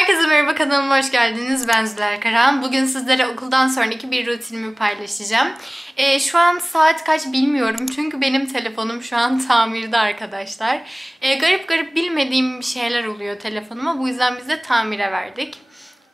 Herkese merhaba kanalıma hoş geldiniz. Ben Züler Karahan. Bugün sizlere okuldan sonraki bir rutinimi paylaşacağım. Ee, şu an saat kaç bilmiyorum. Çünkü benim telefonum şu an tamirde arkadaşlar. Ee, garip garip bilmediğim şeyler oluyor telefonuma. Bu yüzden biz de tamire verdik.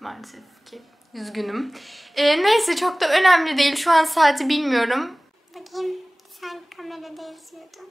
Maalesef ki üzgünüm. Ee, neyse çok da önemli değil. Şu an saati bilmiyorum. Bakayım sen kamerada yazıyordun.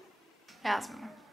Yazmıyor.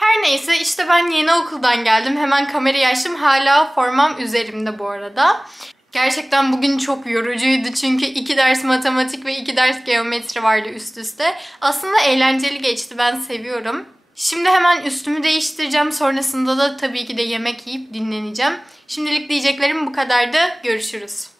Her neyse işte ben yeni okuldan geldim. Hemen kamerayı açtım. Hala formam üzerimde bu arada. Gerçekten bugün çok yorucuydu çünkü iki ders matematik ve iki ders geometri vardı üst üste. Aslında eğlenceli geçti. Ben seviyorum. Şimdi hemen üstümü değiştireceğim. Sonrasında da tabii ki de yemek yiyip dinleneceğim. Şimdilik diyeceklerim bu kadardı. Görüşürüz.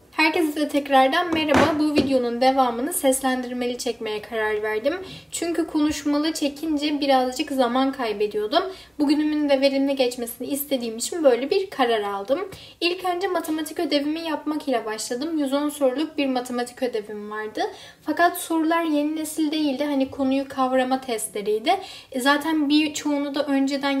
Herkese tekrardan merhaba. Bu videonun devamını seslendirmeli çekmeye karar verdim. Çünkü konuşmalı çekince birazcık zaman kaybediyordum. Bugünümün de verimli geçmesini istediğim için böyle bir karar aldım. İlk önce matematik ödevimi yapmak ile başladım. 110 soruluk bir matematik ödevim vardı. Fakat sorular yeni nesil değildi. Hani konuyu kavrama testleriydi. E, Zaten bir çoğunu da önceden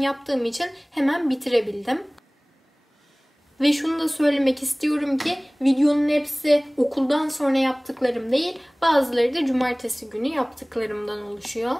yaptığım için hemen bitirebildim. Ve şunu da söylemek istiyorum ki videonun hepsi okuldan sonra yaptıklarım değil, bazıları da cumartesi günü yaptıklarımdan oluşuyor.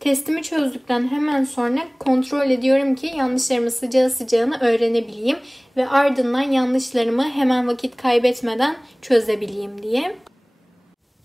Testimi çözdükten hemen sonra kontrol ediyorum ki yanlışlarımı sıcağı sıcağına öğrenebileyim ve ardından yanlışlarımı hemen vakit kaybetmeden çözebileyim diye.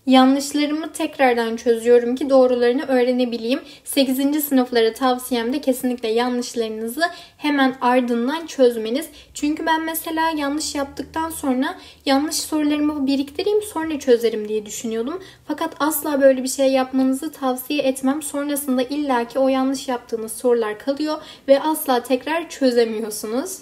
Yanlışlarımı tekrardan çözüyorum ki doğrularını öğrenebileyim. 8. sınıflara tavsiyem de kesinlikle yanlışlarınızı hemen ardından çözmeniz. Çünkü ben mesela yanlış yaptıktan sonra yanlış sorularımı biriktireyim sonra çözerim diye düşünüyordum. Fakat asla böyle bir şey yapmanızı tavsiye etmem. Sonrasında illaki o yanlış yaptığınız sorular kalıyor ve asla tekrar çözemiyorsunuz.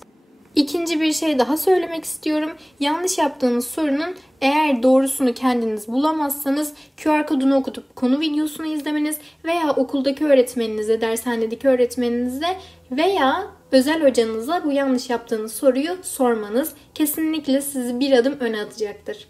İkinci bir şey daha söylemek istiyorum. Yanlış yaptığınız sorunun eğer doğrusunu kendiniz bulamazsanız QR kodunu okutup konu videosunu izlemeniz veya okuldaki öğretmeninize, dershanedeki öğretmeninize veya özel hocanıza bu yanlış yaptığınız soruyu sormanız kesinlikle sizi bir adım öne atacaktır.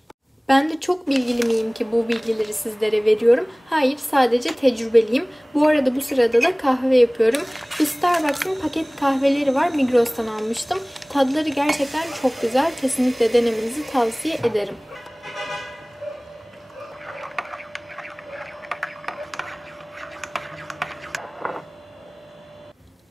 Ben de çok bilgili miyim ki bu bilgileri sizlere veriyorum? Hayır, sadece tecrübeliyim. Bu arada bu sırada da kahve yapıyorum. Bu Starbucks'ın paket kahveleri var. Migros'tan almıştım. Tadları gerçekten çok güzel. Kesinlikle denemenizi tavsiye ederim.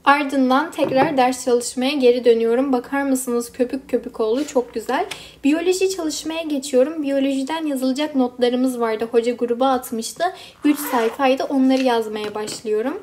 Ardından tekrar ders çalışmaya geri dönüyorum. Bakar mısınız köpük köpük oldu. Çok güzel. Biyoloji çalışmaya geçiyorum. Biyolojiden yazılacak notlarımız vardı. Hoca gruba atmıştı. 3 sayfaydı. Onları yazmaya başlıyorum.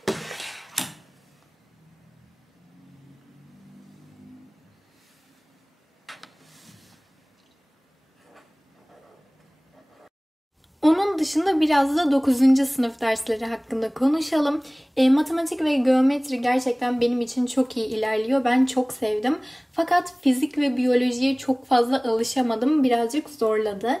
Dışında biraz da 9. sınıf dersleri hakkında konuşalım. E, matematik ve geometri gerçekten benim için çok iyi ilerliyor. Ben çok sevdim. Fakat fizik ve biyolojiye çok fazla alışamadım. Birazcık zorladı.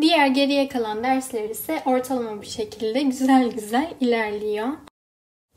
Diğer geriye kalan dersler ise ortalama bir şekilde güzel güzel ilerliyor.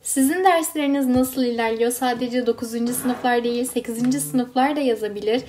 Sizin dersleriniz nasıl ilerliyor? Sadece 9. sınıflar değil 8. sınıflar da yazabilir.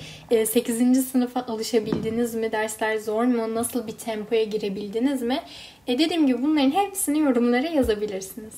8. sınıfa alışabildiniz mi? Dersler zor mu? Nasıl bir tempoya girebildiniz mi? E dediğim gibi bunların hepsini yorumlara yazabilirsiniz.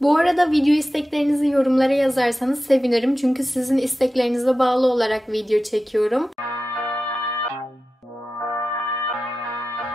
Bu arada video isteklerinizi yorumlara yazarsanız sevinirim. Çünkü sizin isteklerinize bağlı olarak video çekiyorum.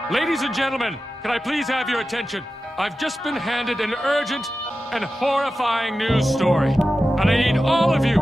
Ladies and gentlemen, can I please have your attention? I've just been handed an urgent and horrifying news story. And I need all of you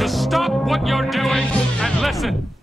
to stop what you're doing and listen.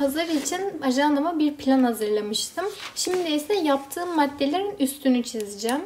Pazar için ajandama bir plan hazırlamıştım. Şimdi ise yaptığım maddelerin üstünü çizeceğim.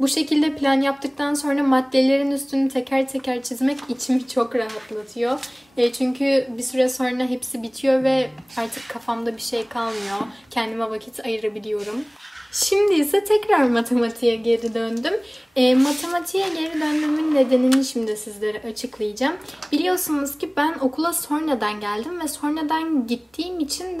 Bu şekilde plan yaptıktan sonra maddelerin üstünü teker teker çizmek içimi çok rahatlatıyor. E, çünkü bir süre sonra hepsi bitiyor ve artık kafamda bir şey kalmıyor. Kendime vakit ayırabiliyorum. Şimdi ise tekrar matematiğe geri döndüm. E, matematiğe geri döndüğümün nedenini şimdi sizlere açıklayacağım. Biliyorsunuz ki ben okula sonradan geldim ve sonradan gittiğim için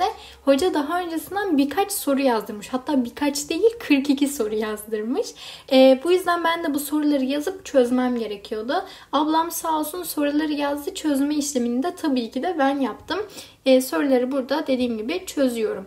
de hoca daha öncesinden birkaç soru yazdırmış. Hatta birkaç değil 42 soru yazdırmış. E, bu yüzden ben de bu soruları yazıp çözmem gerekiyordu. Ablam sağ olsun soruları yazdı. Çözme işlemini de tabii ki de ben yaptım. E, soruları burada dediğim gibi çözüyorum.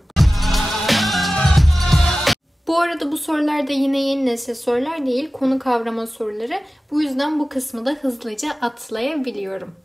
Bu arada bu sorular da yine yeni nesil sorular değil, konu kavrama soruları. Bu yüzden bu kısmı da hızlıca atlayabiliyorum.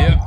Yep,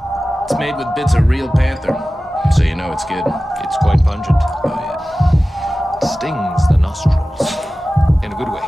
it's made with bits of real panther, so you know it's good. It's quite pungent. Oh yeah. It stings the nostrils. In a good way.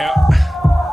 Yeah.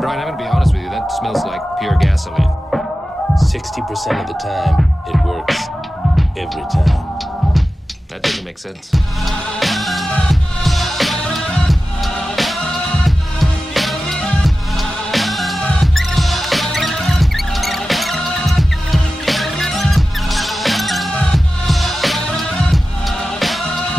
Brian, I'm gonna be honest with you, that smells like pure gasoline. 60% of the time, it works every time. That doesn't make sense.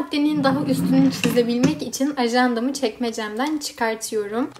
Maddenin daha üstünü çizebilmek için ajandamı çekmecemden çıkartıyorum.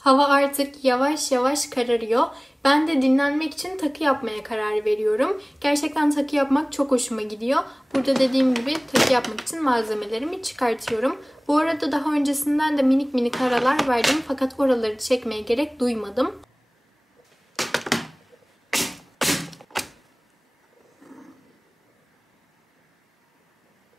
Hava artık yavaş yavaş kararıyor. Ben de dinlenmek için takı yapmaya karar veriyorum. Gerçekten takı yapmak çok hoşuma gidiyor. Burada dediğim gibi takı yapmak için malzemelerimi çıkartıyorum. Bu arada daha öncesinden de minik minik aralar verdim fakat oraları çekmeye gerek duymadım.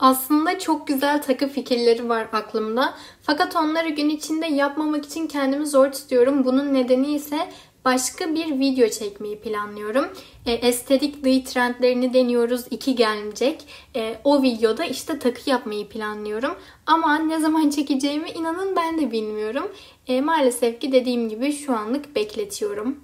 Aslında çok güzel takı fikirleri var aklımda. Fakat onları gün içinde yapmamak için kendimi zor tutuyorum. Bunun nedeni ise başka bir video çekmeyi planlıyorum. E, estetik gıy trendlerini deniyoruz. iki gelmeyecek. E, o videoda işte takı yapmayı planlıyorum. Ama ne zaman çekeceğimi inanın ben de bilmiyorum. E, maalesef ki dediğim gibi şu anlık bekletiyorum.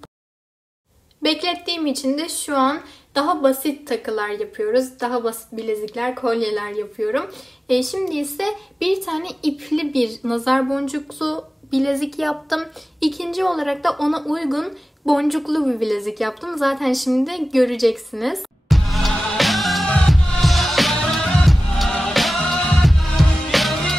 Beklettiğim için de şu an daha basit takılar yapıyoruz. Daha basit bilezikler, kolyeler yapıyorum. E, şimdi ise bir tane ipli bir nazar boncuklu bilezik yaptım. İkinci olarak da ona uygun boncuklu bir bilezik yaptım. Zaten şimdi göreceksiniz.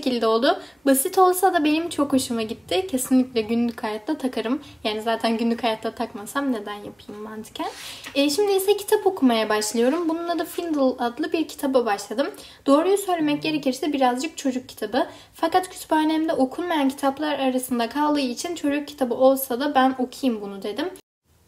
Şekilde oldu. Basit olsa da benim çok hoşuma gitti. Kesinlikle günlük hayatta takarım. Yani zaten günlük hayatta takmasam neden yapayım mantıken. E, şimdi ise kitap okumaya başlıyorum. Bununla da Findle adlı bir kitaba başladım. Doğruyu söylemek gerekirse birazcık çocuk kitabı. Fakat kütüphanemde okunmayan kitaplar arasında kaldığı için çocuk kitabı olsa da ben okuyayım bunu dedim.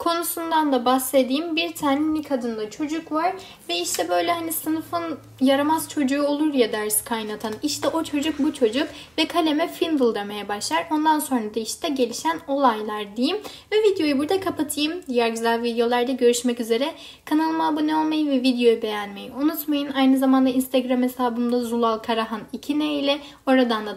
Konusundan da bahsedeyim. Bir tane Nick adında çocuk var ve işte böyle hani sınıfın yaramaz çocuğu olur ya ders kaynatan. İşte o çocuk bu çocuk ve kaleme Findle demeye başlar. Ondan sonra da işte gelişen olaylar diyeyim. Ve videoyu burada kapatayım. Diğer güzel videolarda görüşmek üzere. Kanalıma abone olmayı ve videoyu beğenmeyi unutmayın. Aynı zamanda Instagram hesabımda Zulal Karahan 2 ne ile oradan da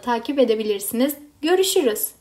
takip edebilirsiniz. Görüşürüz.